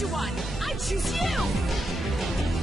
you want. I choose you!